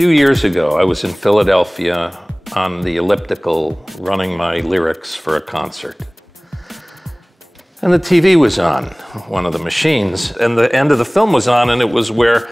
few years ago, I was in Philadelphia on the elliptical running my lyrics for a concert. And the TV was on, one of the machines, and the end of the film was on, and it was where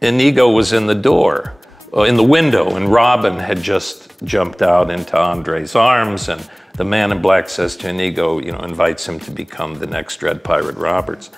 Inigo was in the door, uh, in the window, and Robin had just jumped out into Andre's arms, and the man in black says to Inigo, you know, invites him to become the next Dread Pirate Roberts.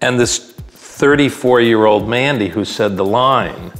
And this 34 year old Mandy who said the line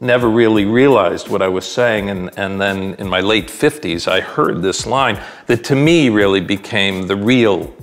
never really realized what I was saying. And, and then in my late 50s, I heard this line that to me really became the real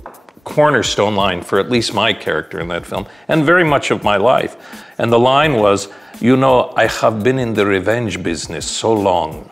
cornerstone line for at least my character in that film and very much of my life. And the line was, You know, I have been in the revenge business so long.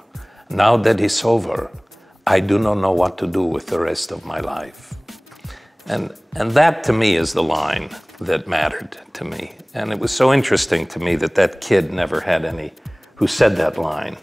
Now that it's over, I do not know what to do with the rest of my life. And, and that to me is the line that mattered to me. And it was so interesting to me that that kid never had any, who said that line,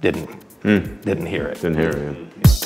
didn't, hmm. didn't hear it. Didn't hear it. yeah.